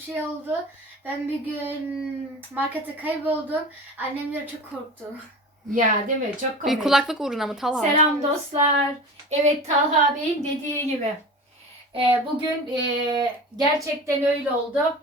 bir şey oldu. Ben bir gün markete kayboldum. Annemler çok korktu. Ya değil mi? Çok komik. Bir kulaklık uğruna mı Talha? Selam dostlar. Evet Talha Bey'in dediği gibi. Ee, bugün e, gerçekten öyle oldu.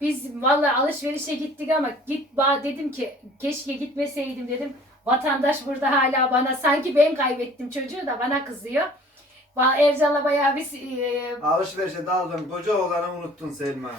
Biz vallahi alışverişe gittik ama git ba- dedim ki keşke gitmeseydim dedim. Vatandaş burada hala bana sanki ben kaybettim çocuğu da bana kızıyor. Ercan'la bayağı biz e, Alışverişe daldın. Koca oğlanı unuttun Selma.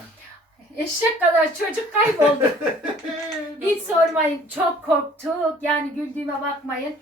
Eşek kadar çocuk kayboldu. Hiç sormayın. Çok korktuk. Yani güldüğüme bakmayın.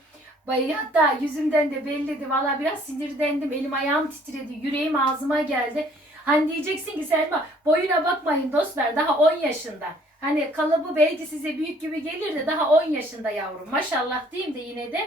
Hatta yüzümden de belliydi. Valla biraz sinirlendim. Elim ayağım titredi. Yüreğim ağzıma geldi. Hani diyeceksin ki Selma boyuna bakmayın dostlar. Daha 10 yaşında. Hani kalıbı belki size büyük gibi gelir de daha 10 yaşında yavrum. Maşallah diyeyim de yine de.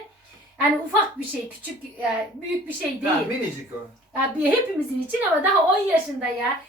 Yani ufak bir şey, küçük, e, büyük bir şey Ya değil. minicik o. Ya bir hepimizin için ama daha 10 yaşında ya.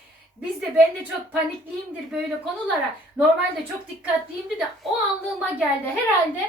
Biz de ben de çok panikliyimdir böyle konulara. Normalde çok dikkatliyimdir de o anlığıma geldi. Herhalde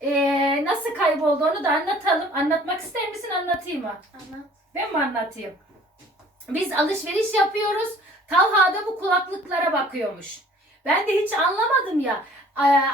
eee, nasıl kayboldu onu da anlatalım. Anlatmak ister misin anlatayım mı? Anlat. Ben mi anlatayım? Biz alışveriş yapıyoruz. Talha da bu kulaklıklara bakıyormuş. Ben de hiç anlamadım ya.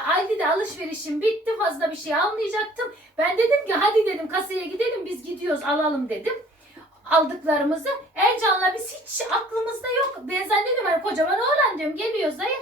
Aldi'de alışverişim bitti. Fazla bir şey almayacaktım. Ben dedim ki hadi dedim kasaya gidelim biz gidiyoruz alalım dedim. Aldıklarımızı. Ercan'la biz hiç aklımızda yok. Ben zannediyorum hani kocaman oğlan diyorum geliyoruz hayır.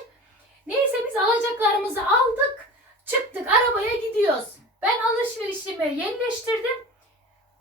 Neyse biz alacaklarımızı aldık. Çıktık arabaya gidiyoruz. Ben alışverişimi yerleştirdim.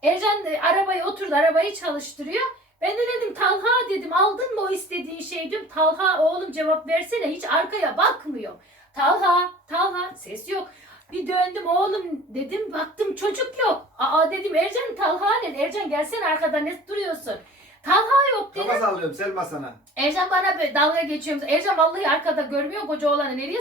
Ercan arabayı oturdu arabayı çalıştırıyor. Ben de dedim Talha dedim aldın mı o istediğin şey diyorum. Talha oğlum cevap versene hiç arkaya bakmıyor. Talha Talha ses yok. Bir döndüm oğlum dedim baktım çocuk yok. Aa dedim Ercan Talha ne? Ercan gelsene arkada ne duruyorsun? Talha yok dedim. Kafa sallıyorum Selma sana. Ercan bana böyle dalga geçiyor. Ercan vallahi arkada görmüyor koca oğlanı nereye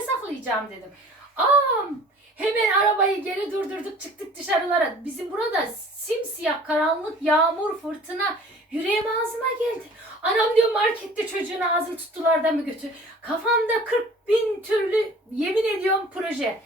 saklayacağım dedim. Am hemen arabayı geri durdurduk çıktık dışarılara. Bizim burada simsiyah karanlık yağmur fırtına yüreğim ağzıma geldi. Anam diyor markette çocuğun ağzını tuttular da mı götür. Kafamda 40 bin türlü yemin ediyorum proje.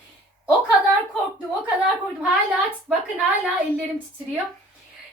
O kadar korktum o kadar korktum. Hala bakın hala ellerim titriyor.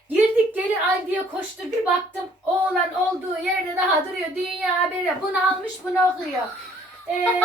Girdik geri Aldi'ye koştur bir baktım oğlan olduğu yerde daha duruyor dünya haberi bunu almış bunu okuyor. Ee,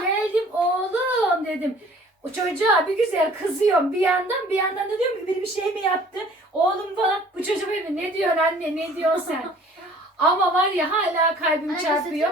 geldim oğlum dedim. O çocuğa bir güzel kızıyorum bir yandan bir yandan da diyorum ki biri bir şey mi yaptı? Oğlum falan bu çocuk benim ne diyorsun anne ne diyorsun sen? Ama var ya hala kalbim çarpıyor.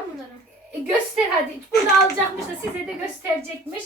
E, göster hadi. Bunu alacakmış da size de gösterecekmiş.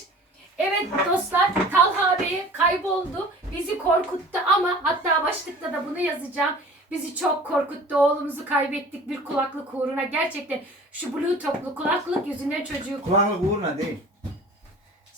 Evet dostlar Talha Bey kayboldu. Bizi korkuttu ama hatta başlıkta da bunu yazacağım. Bizi çok korkuttu. Oğlumuzu kaybettik bir kulaklık uğruna. Gerçekten şu bluetoothlu kulaklık yüzünden çocuğu... Kulaklık uğruna değil.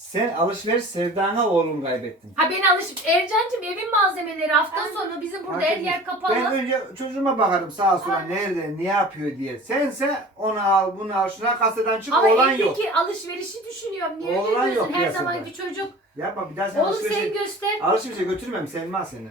Sen alışveriş sevdana oğlum kaybettin. Ha beni alışıp Ercan'cığım evin malzemeleri hafta Ay, sonu bizim burada her yer kapalı. Ben önce çocuğuma bakarım sağa sola nerede ne yapıyor diye. Sense onu al bunu al şuna kasadan çık Ama olan yok. evdeki alışverişi düşünüyorum. Niye Oğlan öyle diyorsun? yok Her piyasada. zamanki çocuk. Yapma bir daha sen Oğlum sen alışverişe, göster. alışverişe götürmem Selma seni.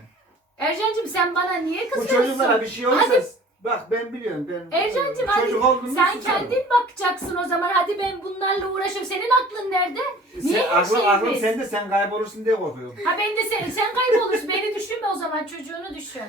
Ercan'cığım sen bana niye Bu kızıyorsun? çocuklara bir şey olursa Hadi. Bak ben biliyorum ben Ercan'cığım hadi çocuk oldum mu sen susarım. kendin bakacaksın o zaman. Hadi ben bunlarla uğraşıyorum. Senin aklın nerede? Niye Sen, her şeyi aklım biz? sende sen kaybolursun diye korkuyorum. Ha ben de sen, sen kaybolursun. Beni düşünme o zaman çocuğunu düşün.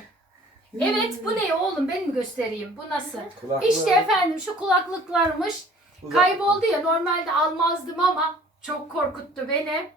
Evet bu ne oğlum ben mi göstereyim? Bu nasıl? Kulaklığı İşte efendim şu kulaklıklarmış. uzak- Kayboldu ya normalde almazdım ama çok korkuttu beni.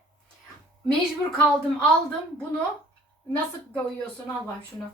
Mecbur kaldım aldım bunu. Nasıl koyuyorsun al bak şunu.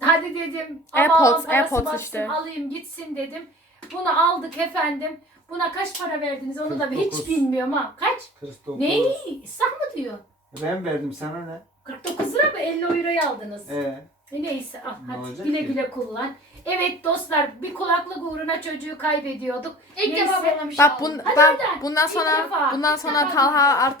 Hadi dedim. aman AirPods, parası AirPods batsın, işte. Alayım gitsin dedim. Bunu aldık efendim. Buna kaç para verdiniz onu da hiç 49. bilmiyorum ha. Kaç? 49. Neyi? İslam mı diyor? Ben verdim sana ne? 49 lira mı 50 euroyu aldınız? Ee, E Neyse al, Ne hadi güle ki? güle kullan. Evet dostlar bir kulaklık uğruna çocuğu kaybediyorduk. İlk Neyse. defa bir şey Bak bun, Hadi bak bundan sonra defa, bundan sonra defa. Talha artık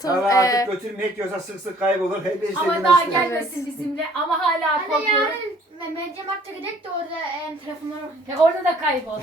Talha e, artık götürmeye gidiyorsa sık sık kaybolur. Hep Ama daha gelmesin bizimle ama hala korkuyorum. Yarın Me- Mediamarkt'a gidelim de orada em, telefonları E, orada da kaybol.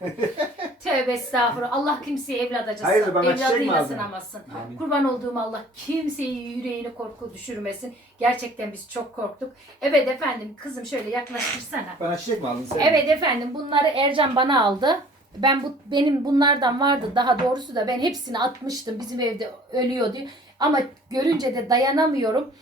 Tövbe estağfurullah. Allah kimseyi evlat acısın. Hayır, bana çiçek mi Evladıyla aldın? sınamasın. Amin. Kurban olduğum Allah kimseyi yüreğini korku düşürmesin. Gerçekten biz çok korktuk. Evet efendim kızım şöyle yaklaştırsana. Bana çiçek mi aldın sen? Evet efendim bunları Ercan bana aldı. Ben bu benim bunlardan vardı daha doğrusu da ben hepsini atmıştım. Bizim evde ölüyordu. Ama görünce de dayanamıyorum.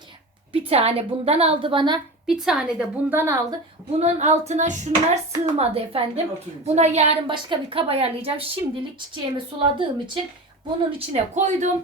Bir tane bundan aldı bana. Bir tane de bundan aldı. Bunun altına şunlar sığmadı efendim. Buna yarın başka bir kap ayarlayacağım. Şimdilik çiçeğimi suladığım için bunun içine koydum.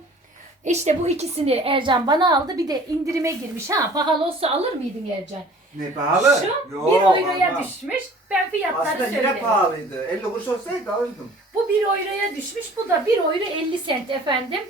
İşte bu ikisini Ercan bana aldı. Bir de indirime girmiş. Ha pahalı olsa alır mıydın Ercan? Ne pahalı? Şu Yok, 1 euroya düşmüş. Ben fiyatları Aslında yine söyleyeyim. pahalıydı. 50 kuruş olsaydı alırdım. Bu 1 euroya düşmüş. Bu da 1 euro 50 sent efendim.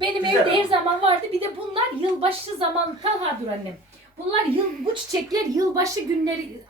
Benim Güzel evde ama. her zaman vardı. Bir de bunlar yılbaşı zaman Talha dur annem. Bunlar yıl bu çiçekler yılbaşı günleri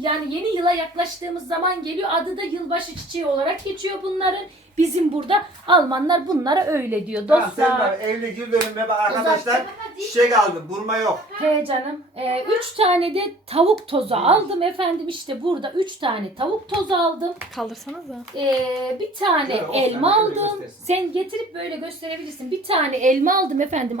yani yeni yıla yaklaştığımız zaman geliyor. Adı da yılbaşı çiçeği olarak geçiyor bunların. Bizim burada Almanlar bunlara öyle diyor. Tamam sen Dostlar. bak evli gül dönüm bak arkadaşlar çiçek aldım. Burma yok. He canım. Ee, üç tane de tavuk tozu aldım efendim. İşte burada üç tane tavuk tozu aldım. Kaldırsanıza. Ee, bir tane Şöyle elma böyle aldım. göstersin. Sen getirip böyle gösterebilirsin. Bir tane elma aldım efendim.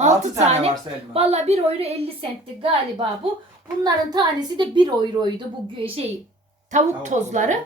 Altı, 6 tane, tane. varsa elma. Valla 1 euro 50 centti galiba bu. Bunların tanesi de 1 euroydu bu gü- şey tavuk, Tavuk tozları.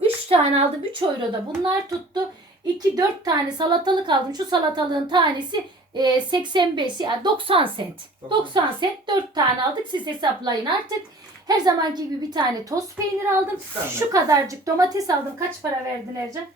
3 tane aldım 3 euro da bunlar tuttu. 2 4 tane salatalık aldım. Şu salatalığın tanesi e, 85 yani 90 sent. 90 90 sent 4 tane aldık. Siz hesaplayın artık. Her zamanki gibi bir tane toz peynir aldım. Tamam. Şu kadarcık domates aldım. Kaç para verdin Ercan?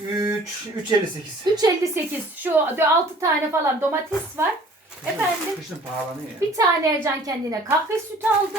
3 3.58. 3.58. Şu 6 tane falan domates var. Efendim Kışın pahalanıyor. Bir tane Ercan kendine kahve sütü aldı.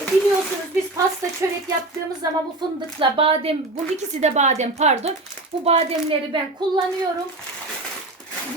E, biliyorsunuz biz pasta çörek yaptığımız zaman bu fındıkla badem, bu ikisi de badem pardon. Bu bademleri ben kullanıyorum.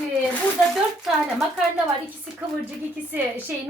E, burada dört tane makarna var. İkisi kıvırcık, ikisi şey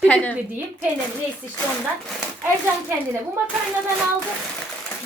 Penne. düdüklü diyeyim. Penne neyse işte ondan. Ercan kendine bu makarnadan aldı.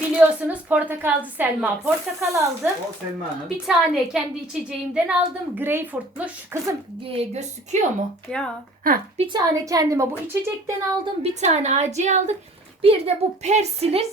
Biliyorsunuz portakalcı Selma portakal aldı. O Selma Hanım. Bir tane kendi içeceğimden aldım. Greyfurtlu. Şu kızım e, gözüküyor mu? Ya. Ha, bir tane kendime bu içecekten aldım. Bir tane acı aldık. Bir de bu Persil'in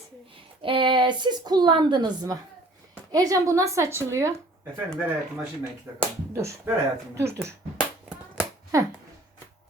e, siz kullandınız mı? Ercan bu nasıl açılıyor? Efendim ver hayatım açayım ben 2 dakika. Dur. Ver hayatım. Dur dur. Heh.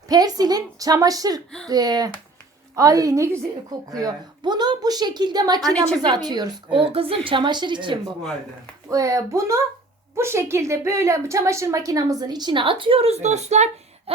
Persil'in çamaşır e, Ay Evet. ne güzel kokuyor. Evet. Bunu bu şekilde makinemize içebilir miyim? atıyoruz. Evet. O kızım çamaşır için Evet bu. bu halde. Ee, bunu bu şekilde böyle çamaşır makinamızın içine atıyoruz Evet. dostlar. Ee,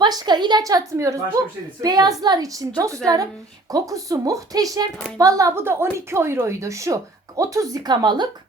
Başka ilaç atmıyoruz. Başka bu bir şey değil. sırf beyazlar için Çok dostlarım. güzelmiş. Kokusu muhteşem. Aynen. Vallahi bu da 12 euroydu şu. 30 yıkamalık.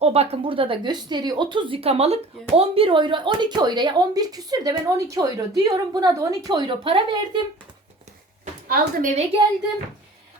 O bakın burada da gösteriyor. 30 yıkamalık Yes. 11 euro 12 euro ya 11 küsür de ben 12 euro diyorum. Buna da 12 euro para verdim. Aldım eve geldim.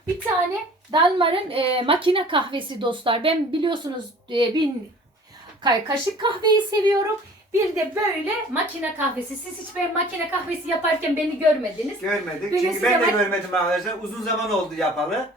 Bir tane Dalmar'ın e, makine kahvesi dostlar. Ben biliyorsunuz e, bin ka- kaşık kahveyi seviyorum. Bir de böyle makine kahvesi. Siz hiç ben makine kahvesi yaparken beni görmediniz. Görmedik. Birisi Çünkü ben de görmedim arkadaşlar. Uzun zaman oldu yapalı.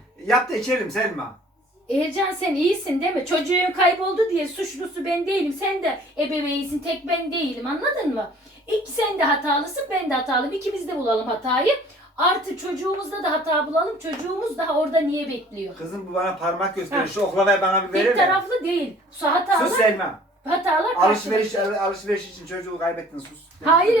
Yap da içelim Selma. Ercan sen iyisin değil mi? Çocuğun kayboldu diye suçlusu ben değilim. Sen de ebeveynsin tek ben değilim anladın mı? İlk sen de hatalısın ben de hatalıyım. İkimiz de bulalım hatayı. Artı çocuğumuzda da hata bulalım. Çocuğumuz daha orada niye bekliyor? Kızım bu bana parmak gösteriyor. Şu oklavayı bana bir verir Tek mi? taraflı değil. Su hatalar, Sus Selma. hatalar Alışveriş karşılıklı. alışveriş için çocuğu kaybettin sus. Hayır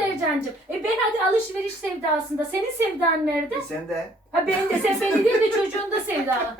Ercan'cığım. E ben hadi alışveriş sevdasında. Senin sevdan nerede? Sen de. Ha ben de sen beni değil de çocuğun da sevdalı.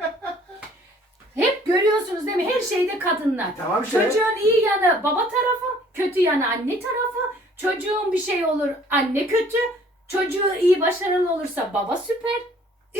Hep görüyorsunuz değil mi? Her şeyde kadınlar. Tamam işte. Çocuğun iyi yanı baba tarafı, kötü yanı anne tarafı. Çocuğun bir şey olur anne kötü. Çocuğu iyi başarılı olursa baba süper. Ee,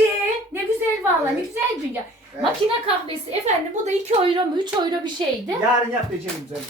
ne güzel valla ne Evet. güzel dünya. Evet. Makine kahvesi efendim bu da 2 euro mu 3 euro bir şeydi. Yarın yap içelim Selma.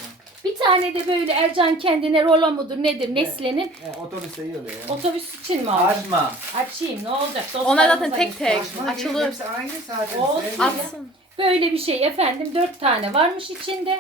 Bir tane de böyle Ercan kendine rolo mudur nedir Nestle'nin He, otobüste iyi oluyor ya. otobüs için mi aldın? Açma. Açayım ne olacak? Onlar zaten Dostlarımıza tek tek. Açma. Açılır. Hepsi aynı zaten. Olsun. Atsın. Böyle bir şey efendim dört tane varmış içinde.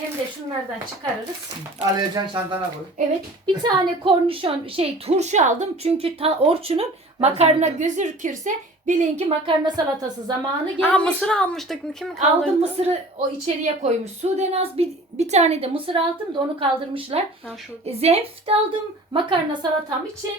Hem de şunlardan çıkarırız. Al Ercan çantana koy. Evet bir tane kornişon şey turşu aldım. Çünkü ta, Orçun'un makarna gözükürse bilin ki makarna salatası zamanı gelmiş. Aa mısır almıştık. Kim kaldırdı? Aldım mısırı o içeriye koymuş. Sudenaz bir, bir tane de mısır aldım da onu kaldırmışlar. Ha, şu. E, Zenf de aldım makarna salatam için.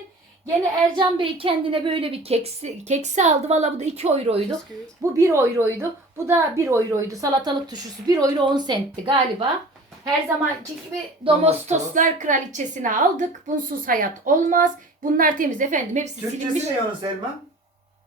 Gene Ercan Bey kendine böyle bir keksi, keksi aldı. Valla bu da 2 euroydu. Bisküvit. Bu 1 euroydu. Bu da 1 euroydu. Salatalık turşusu 1 euro 10 sentti galiba. Her zamanki gibi Domostoslar kraliçesini aldık. Bunsuz hayat olmaz. Bunlar temiz efendim. Hepsi silinmiş. Türkçesi ne onun Selma?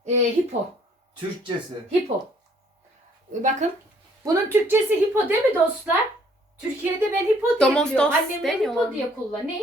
Ee, hipo. Türkçesi. Hipo. Ee, bakın. Bunun Türkçesi hipo değil mi dostlar? Türkiye'de ben hipo diye Domostos biliyorum. Annem de demiyorlar hipo mı? diye kullan. Ne?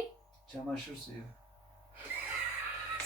Çamaşır suyu.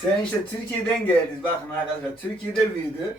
Sen işte Türkiye'den geldin. Bakın arkadaşlar Türkiye'de büyüdü.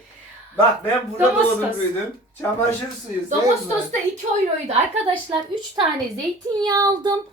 Bak ben burada Domestos. doğdum büyüdüm. Çamaşır suyu. Domestos'ta 2 euroydu. Arkadaşlar 3 tane zeytinyağı aldım.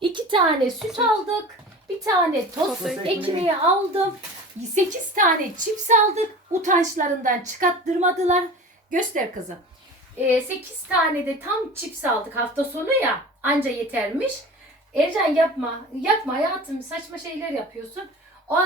2 tane süt aldık. Bir tane tost ekmeği. ekmeği aldım. 8 tane çips aldık. Utançlarından çıkarttırmadılar. Göster kızım. 8 tane de tam çips aldık hafta sonu ya. Anca yetermiş. Ercan yapma. Yapma hayatım. Saçma şeyler yapıyorsun. O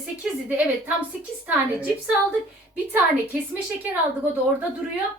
8 idi. Evet tam 8 tane Evet. cips aldık. Bir tane kesme şeker aldık. O da orada duruyor.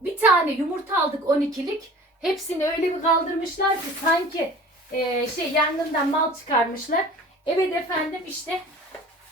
Bir tane yumurta aldık 12'lik. Hepsini öyle bir kaldırmışlar ki sanki e, şey yangından mal çıkarmışlar. Evet efendim işte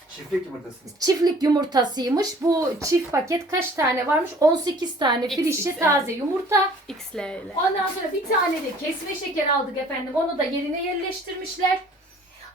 Çiftlik yumurtası. çiftlik yumurtasıymış. Bu çift paket kaç tane varmış? 18 tane XXL. taze yumurta. İle. Ondan sonra bir tane de kesme şeker aldık efendim. Onu da yerine yerleştirmişler.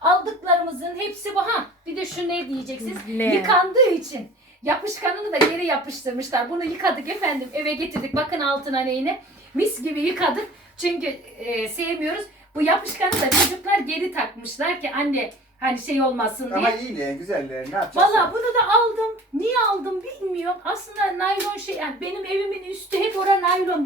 Aldıklarımızın hepsi bu. Ha bir de şu ne diyeceksiniz? Ne? Yıkandığı için. Yapışkanını da geri yapıştırmışlar. Bunu yıkadık efendim. Eve getirdik. Bakın altına neyine. Mis gibi yıkadık. Çünkü e, sevmiyoruz. Bu yapışkanı da çocuklar geri takmışlar ki anne hani şey olmasın diye. Ama iyi ne güzel ne yapacaksın? Valla bunu da aldım. Niye aldım bilmiyorum. Aslında naylon şey yani benim evimin üstü hep ora naylon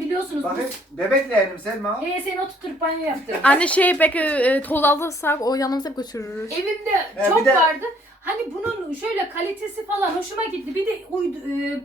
biliyorsunuz. Bakın bebeklerim Selma. Ee, seni oturtup banyo yaptırdım. Anne şey belki e, toz alırsak o yanımıza götürürüz. Evimde He, çok bir de- vardı. Hani bunun şöyle kalitesi falan hoşuma gitti. Bir de uydu, e,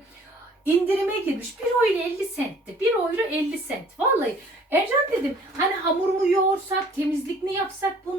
indirime girmiş. 1 euro 50 sentti. 1 euro 50 sent. Vallahi Ercan dedim hani hamur mu yoğursak, temizlik mi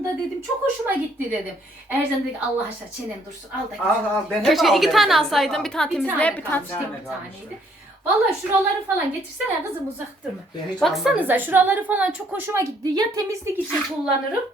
bunda dedim. Çok hoşuma gitti dedim. Ercan dedi ki, Allah aşkına çenem dursun al da Al al ben hep Keşke al iki dedim, tane hep alsaydın. al. Bir tane Bir temizle, tane bir tane tane bir taneydi. Valla şuraları falan getirsene kızım uzak durma. Ben hiç Baksanıza almadım. şuraları falan çok hoşuma gitti. Ya temizlik için kullanırım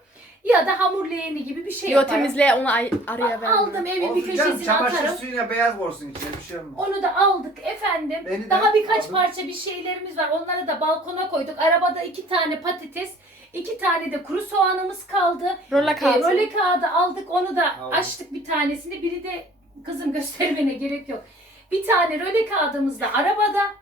ya da hamur leğeni gibi bir şey Yo yaparım. temizle onu ay- araya ver. Aldım evin bir Olsun canım, köşesine çamaşır atarım. suyuna beyaz olsun içine bir şey olmaz. Onu da aldık efendim. Beni de Daha birkaç aldım. parça bir şeylerimiz var. Onları da balkona koyduk. Arabada iki tane patates, iki tane de kuru soğanımız kaldı. Rolla E, kağıdı. röle kağıdı aldık. Onu da Aldım. açtık bir tanesini. Biri de kızım göstermene gerek yok. Bir tane röle kağıdımız da arabada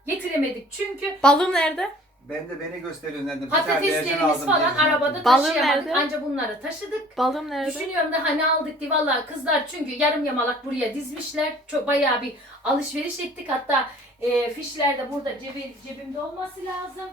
getiremedik çünkü Balığım nerede? Ben de beni gösteriyorum dedim. Patateslerimiz falan arabada Balığın taşıyamadık. nerede? Anca bunları taşıdık. Balığım nerede? Düşünüyorum da hani aldık diye valla kızlar çünkü yarım yamalak buraya dizmişler. Çok bayağı bir alışveriş ettik. Hatta e, fişler de burada cebi, cebimde olması lazım.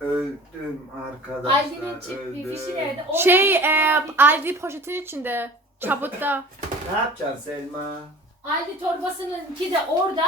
Öldüm arkadaşlar. Aldi'nin çift bir fişi nerede? Orada Şey e, Aldi poşetin içinde. Çabukta. Ne yapacaksın Selma? Aldi torbasınınki de orada.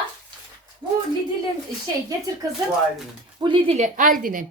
Bu Lidl'in şey getir kızım. Bu Aldi'nin. Bu Lidl'in Aldi'nin.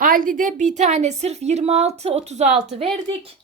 Aldi'de bir tane sırf 26 36 verdik.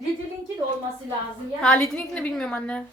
Lidl'inki de olması lazım ya. Halid'inkini bilmiyorum anne.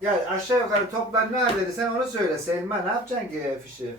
Ya aşağı yukarı toplar ne dedi sen onu söyle Selma ne yapacaksın ki fişi?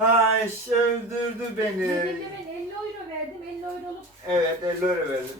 Ay öldürdü beni. Lidl'e ben 50 euro verdim. 50 euroluk Evet 50 euro verdim.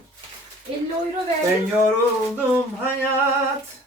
50 euro Ben verdim. yoruldum hayat.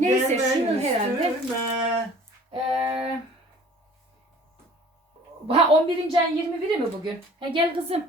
Neyse Gelme şunu herhalde. üstüme. Ee, ha 11. ayın 21'i mi bugün? Ha, gel kızım.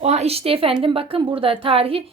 Oha işte efendim bakın burada tarihi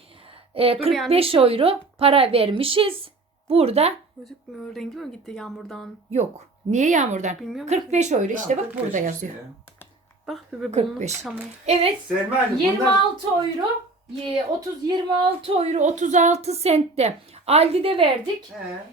e, Dur bir 45 euro para vermişiz. Burada Gözükmüyor. Rengi mi gitti yağmurdan? yok. Niye yağmurdan? Bilmiyorum. 45 euro işte bak 45 burada yazıyor. ya. Bak bir bir 45. Tamam. Evet Selma'cığım bunlar 26 euro e, 30 26 euro 36 sentte Aldi'de verdik. He.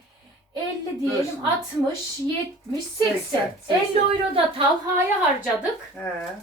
50 diyelim Dursun. 60 70 80. 80, 50 80. euro da Talha'ya harcadık. He.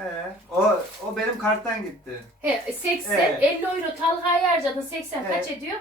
He. O, o benim karttan gitti. He, 80 Evet. 50 euro Talha'ya harcadın 80 kaç Evet. ediyor?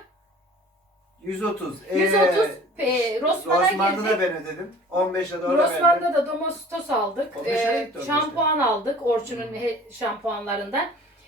130. 130 e, Rosman'a Rosman'da da girdik. ben ödedim. 15'e doğru verdim. Rosman'da da Domestos aldık. O beşe Ee, gitti şampuan aldık. Orçun'un he- şampuanlarından.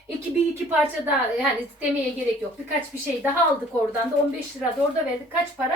İki, bir iki parça daha yani demeye gerek yok. Birkaç bir şey daha aldık oradan da 15 lira da orada verdik. Kaç para?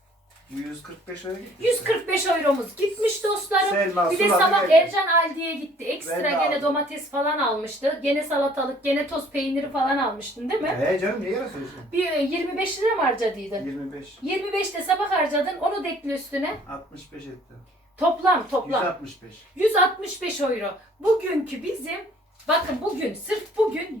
145 euro gitti. 145 euromuz gitmiş dostlarım. Selma Bir de sabah verdi. Ercan Aldi'ye gitti. Ekstra Ben de gene aldım. domates falan almıştı. Gene salatalık, gene toz peyniri falan almıştın değil mi? He canım niye yalan söylüyorsun? Bir e, 25 lira mı harcadıydın? 25. 25 de sabah harcadın. Onu da ekle üstüne. 65 etti. Toplam toplam. 165. 165 euro. Bugünkü bizim bakın bugün sırf bugün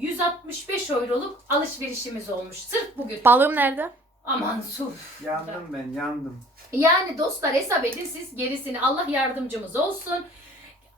165 euroluk alışverişimiz olmuş. Sırf bugün. Balığım nerede? Aman su. Yandım ben yandım. Yani dostlar hesap edin siz gerisini Allah yardımcımız olsun.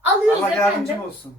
Alıyoruz Allah efendim. yardımcım olsun.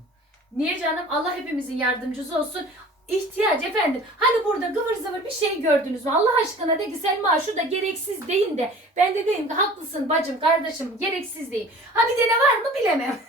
Niye canım? Allah hepimizin yardımcısı olsun. İhtiyaç efendim. Hani burada gıvır zıvır bir şey gördünüz mü? Allah aşkına de ki Selma şu da gereksiz deyin de. Ben de deyim ki haklısın bacım kardeşim gereksiz deyin. Ha bir de ne var mı bilemem.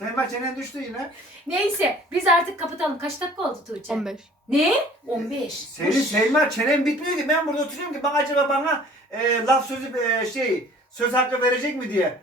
Selma çenen düştü yine. Neyse biz artık kapatalım. Kaç dakika oldu Tuğçe? 15. Ne? 15. Senin Selma çenen bitmiyor ki. Ben burada oturuyorum ki bak acaba bana e, laf sözü e, şey söz hakkı verecek mi diye.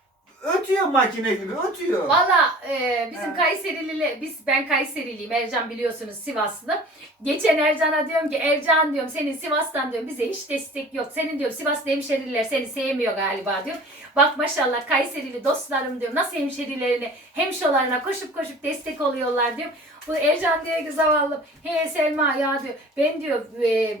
Ötüyor makine gibi ötüyor. Valla e, bizim Ha. Kayserili, biz ben Kayseriliyim. Ercan biliyorsunuz Sivaslı. Geçen Ercan'a diyorum ki Ercan diyorum senin Sivas'tan diyorum bize hiç destek yok. Senin diyorum Sivaslı hemşeriler seni sevmiyor galiba diyorum. Bak maşallah Kayserili dostlarım diyorum. Nasıl hemşerilerine, hemşolarına koşup koşup destek oluyorlar diyorum. Bu Ercan diyor ki zavallım. He Selma ya diyor. Ben diyor e,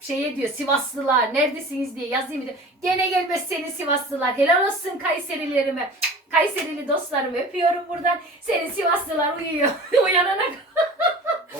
şeye diyor Sivaslılar neredesiniz diye yazayım diyor. Gene gelmez senin Sivaslılar. Helal olsun Kayserilerime. Kayserili dostlarımı öpüyorum buradan. Senin Sivaslılar uyuyor. Uyanana.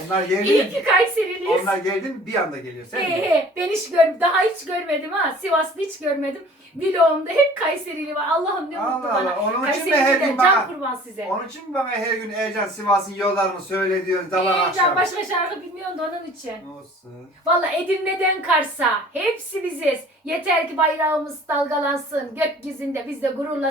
Onlar geldi. İyi ki Kayseriliyiz. Onlar geldi mi bir anda geliyor. Sen He mi? he. Ben hiç gör, daha hiç görmedim ha. Sivaslı hiç görmedim. Vlogumda hep Kayserili var. Allah'ım ne mutlu Allah bana. Allah. Onun için mi her Kayseri'den gün can bana kurban size. onun için mi bana her gün Ercan Sivas'ın yollarını söyle diyor sabah Ee, can akşam. başka şarkı bilmiyorsun da onun için. Olsun. Valla Edirne'den Kars'a hepsi biziz. Yeter ki bayrağımız dalgalansın gökyüzünde biz de gururla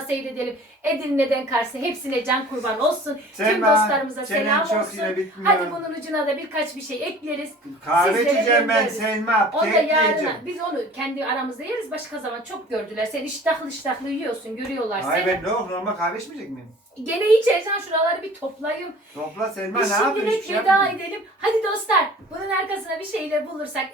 seyredelim. Edirne'den Kars'a hepsine can kurban olsun. Tüm Selma, dostlarımıza çenen selam çok olsun. yine bitmiyor. Hadi bunun ucuna da birkaç bir şey ekleriz. Kahve Sizlere içeceğim ben göndeririz. Selma. O da Kek yarın yiyeceğim. biz onu kendi aramızda yeriz. Başka zaman çok gördüler. Sen iştahlı iştahlı yiyorsun görüyorlar Hayır seni. ben ne olur normal kahve içmeyecek miyim? Gene hiç Ercan şuraları bir toplayayım. Topla Selma Biz ne yapıyorsun? şimdilik Hiçbir şey veda edelim. Hadi dostlar bunun arkasına bir şeyler bulursak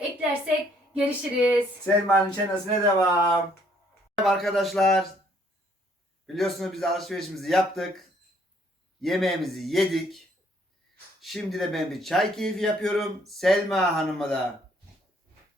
eklersek görüşürüz. Selma'nın çenesine devam. Merhaba arkadaşlar. Biliyorsunuz biz alışverişimizi yaptık. Yemeğimizi yedik. Şimdi de ben bir çay keyfi yapıyorum. Selma Hanım'a da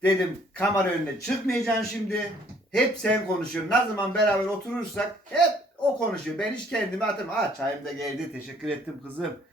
dedim kamera önüne çıkmayacaksın şimdi. Hep sen konuşuyorsun. Ne zaman beraber oturursak hep o konuşuyor. Ben hiç kendimi atım. Ha çayım da geldi. Teşekkür ettim kızım.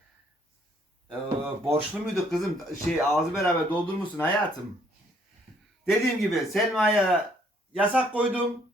Ee, borçlu muydu kızım? Şey ağzı beraber doldurmuşsun hayatım. Dediğim gibi Selma'ya yasak koydum.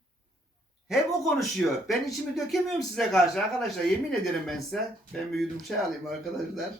Hep o konuşuyor. Ben içimi dökemiyorum size karşı arkadaşlar. Yemin ederim ben size. Ben bir yudum çay alayım arkadaşlar.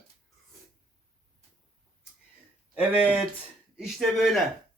Evet. işte böyle.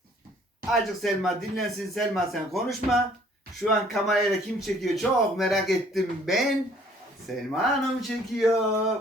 Azıcık Selma dinlensin. Selma sen konuşma. Şu an kamerayla kim çekiyor çok merak ettim ben. Selma Hanım çekiyor.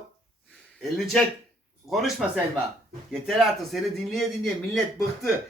Elini çek. Konuşma Selma. Yeter artık seni dinleye dinleye millet bıktı.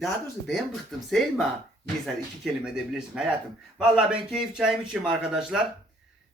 Daha doğrusu ben bıktım Selma. Misal iki kelime edebilirsin hayatım. Vallahi ben keyif çayımı içiyorum arkadaşlar.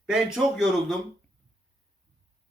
Ben çok yoruldum.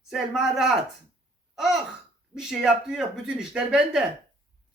Selma rahat. Ah bir şey yaptığı yok. Bütün işler bende.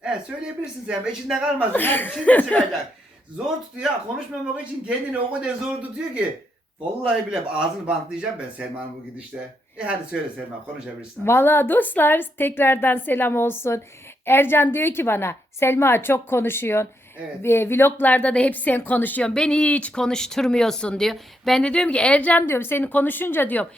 Evet söyleyebilirsin Selma. İçinde kalmasın. Her şey çıkacak. Zor tutuyor. Konuşmamak için kendini o kadar zor tutuyor ki. Vallahi bile ağzını bantlayacağım ben Selma'nın bu gidişte. E hadi söyle Selma konuşabilirsin. Valla dostlar tekrardan selam olsun. Ercan diyor ki bana Selma çok konuşuyorsun. Evet. Ve vloglarda da hep sen konuşuyorsun. Beni hiç konuşturmuyorsun diyor. Ben de diyorum ki Ercan diyorum senin konuşunca diyorum.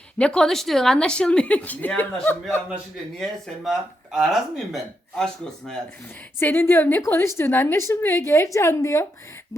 Ne konuştuğun anlaşılmıyor ki. Niye anlaşılmıyor? Anlaşılıyor. Niye Selma? Araz mıyım ben? Aşk olsun hayatım. Senin diyorum ne konuştuğun anlaşılmıyor ki Ercan diyor.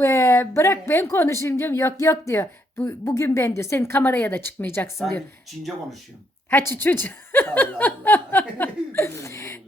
"Ee, Bırak ben konuşayım diyorum. Yok yok diyor. Bu, bugün ben diyor. Senin kameraya da çıkmayacaksın diyor. Ben Çince konuşuyorum. Ha çocuğum. Allah Allah.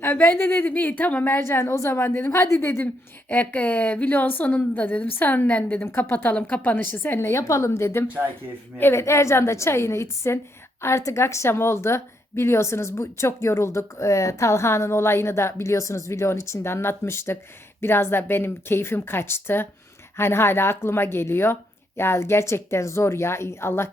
Ha, Ben de dedim iyi tamam Ercan o zaman dedim hadi dedim e, e, vlogun sonunda dedim senle dedim kapatalım kapanışı seninle yapalım dedim. Çay keyfimi Evet yapayım. Ercan da çayını içsin. Artık akşam oldu. Biliyorsunuz bu çok yorulduk. Ee, Talha'nın olayını da biliyorsunuz vlogun içinde anlatmıştık. Biraz da benim keyfim kaçtı. Hani hala aklıma geliyor. Ya gerçekten zor ya. Allah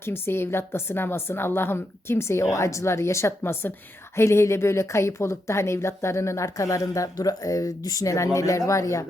kimseyi evlatla sınamasın. Allah'ım kimseye o acıları yaşatmasın. Hele hele böyle kayıp olup da hani evlatlarının arkalarında dura- e, düşünen anneler var ya.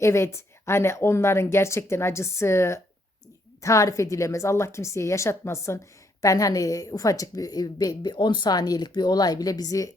Evet hani onların gerçekten acısı tarif edilemez. Allah kimseye yaşatmasın. Ben hani ufacık bir, bir, bir 10 saniyelik bir olay bile bizi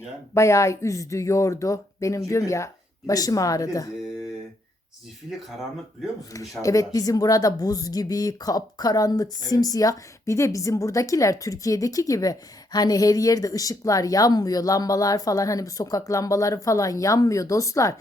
Yani. bayağı üzdü, yordu. Benim Çünkü diyorum ya Bir de- başım bir de, ağrıdı. e, zifiri karanlık biliyor musun dışarıda? Evet bizim burada buz gibi, kapkaranlık, simsiyah. Bir de bizim buradakiler Türkiye'deki gibi hani her yerde ışıklar yanmıyor, lambalar falan hani bu sokak lambaları falan yanmıyor dostlar.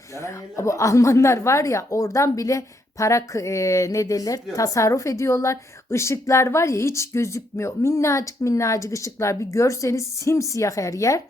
Bu. Almanlar var ya oradan bile para e, ne derler tasarruf ediyorlar. Işıklar var ya hiç gözükmüyor. Minnacık minnacık ışıklar bir görseniz simsiyah her yer.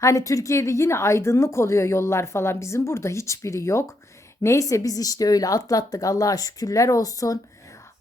Hani Türkiye'de yine aydınlık oluyor yollar falan. Bizim burada hiçbiri yok. Neyse biz işte öyle atlattık. Allah'a şükürler olsun.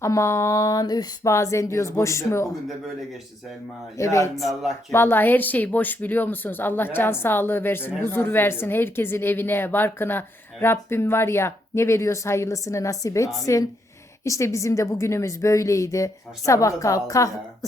Aman üf bazen diyoruz Bugün boş de- mu? Bugün de böyle geçti Selma. Evet. Yarın Allah kerim. Vallahi her şey boş biliyor musunuz? Allah can Yani, sağlığı versin, huzur versin herkesin evine, barkına. Evet. Rabbim var ya ne veriyorsa hayırlısını nasip etsin. Amin. İşte bizim de bugünümüz böyleydi. Saçlarım Sabah kalk kah ya.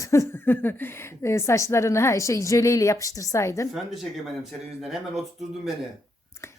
E, saçlarını ha şey jöleyle yapıştırsaydın. Fön de çekemedim senin yüzünden. Hemen oturtturdun beni.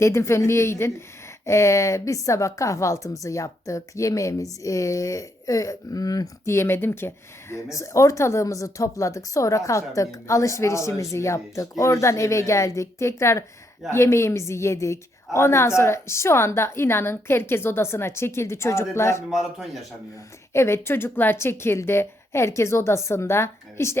Dedim fönleyeydin. Ee, biz sabah kahvaltımızı yaptık. Yemeğimiz e, ö- hmm, diyemedim ki. Diyemez. Ortalığımızı topladık. Sonra Akşam kalktık. yemeği, Alışverişimizi alışveriş, yaptık. Oradan eve geldik. Tekrar Yani yemeğimizi yedik. Ondan adeta- sonra şu anda inanın herkes odasına çekildi çocuklar. Adeta bir maraton yaşanıyor. Evet çocuklar çekildi. Herkes odasında. Evet. İşte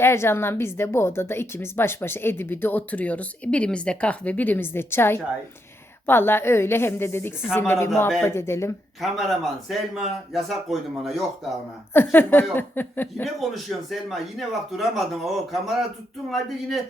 Ercan'la biz de bu odada ikimiz baş başa edibide oturuyoruz. Birimizde kahve, birimizde çay. Çay. Vallahi öyle hem de dedik sizinle bir Kamerada muhabbet ben- edelim. Kameraman Selma yasak koydum ona yok da ona. Selma yok. Yine konuşuyorsun Selma. Yine bak duramadın. O kamera tuttun halde yine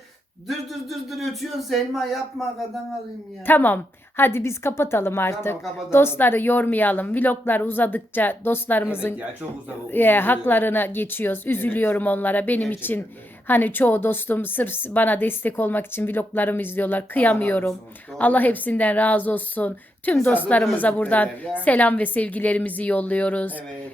dır dır dır dır ötüyorsun Selma yapma kadın alayım ya. Tamam. Hadi biz kapatalım artık. Tamam, kapatalım. Dostları yormayalım. Vloglar uzadıkça dostlarımızın Evet ya, çok uzak. e, haklarına geçiyoruz. Üzülüyorum onlara. Benim için Gerçekten de. hani çoğu dostum sırf bana destek olmak için vloglarımı izliyorlar. Kıyamıyorum. Olsun. Doğru Allah hepsinden razı olsun. Tüm Kısadır dostlarımıza buradan ya. selam ve sevgilerimizi yolluyoruz. Evet.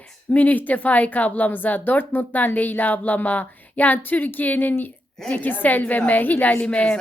Münih'te Faik ablamıza, Dortmund'dan Leyla ablama, yani Türkiye'nin Yer Selve'me. Hilal'ime,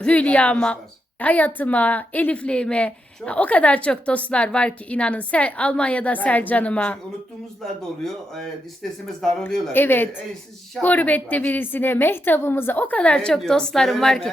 Hülya'ma, hayatıma, Elif'liğime Çok. o kadar çok dostlar var ki inanın Sel, Almanya'da Yani Selcan'ıma, unut- Unuttuğumuzlar da oluyor. E, listesimiz daralıyorlar. Evet. E, e, şey gurbette birisine, Mehtap'ımıza o kadar Ben çok diyorum, dostlarım var ki.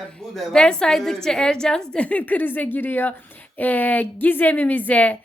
Ben saydıkça söylüyor. Ercan krize giriyor. Ee, gizemimize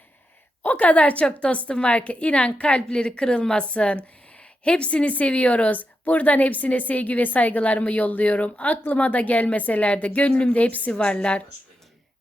o kadar çok dostum var ki inan kalpleri kırılmasın. Hepsini seviyoruz. Buradan hepsine sevgi ve saygılarımı yolluyorum. Aklıma da gelmeseler de gönlümde hepsi varlar.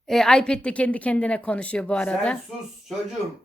Ee, iPad'de kendi kendine konuşuyor bu Sen arada. sus çocuğum.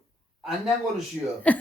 Annen konuşuyor.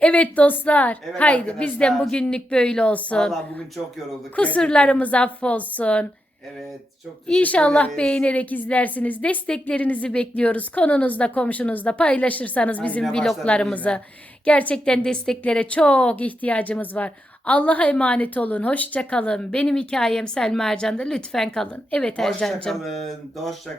Evet dostlar. Evet haydi arkadaşlar. bizden bugünlük böyle olsun. Vallahi bugün çok yorulduk. Kusurlarımız affolsun. Evet. Çok teşekkür İnşallah ederiz. beğenerek izlersiniz. Desteklerinizi bekliyoruz. Konunuzda, komşunuzda paylaşırsanız bizim Aynen, vloglarımızı. Gerçekten desteklere çok ihtiyacımız var. Allah'a emanet olun. Hoşça kalın. Benim hikayem Selma Ercan'da. Lütfen kalın. Evet Hoşça Ercan'cığım. kalın. Hoşça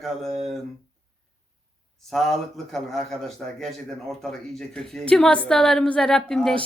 kalın. Sağlıklı kalın arkadaşlar. Gerçekten ortalık iyice kötüye gidiyor. Tüm hastalarımıza Rabbimden şifalar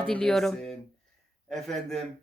şifalar diliyorum. versin. Efendim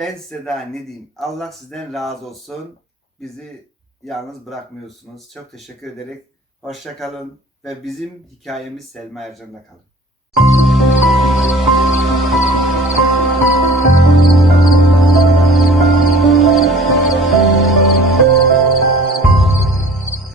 ben size daha ne diyeyim. Allah sizden razı olsun. Bizi yalnız bırakmıyorsunuz. Çok teşekkür ederek hoşça kalın ve bizim hikayemiz Selma Ercan'da kalın.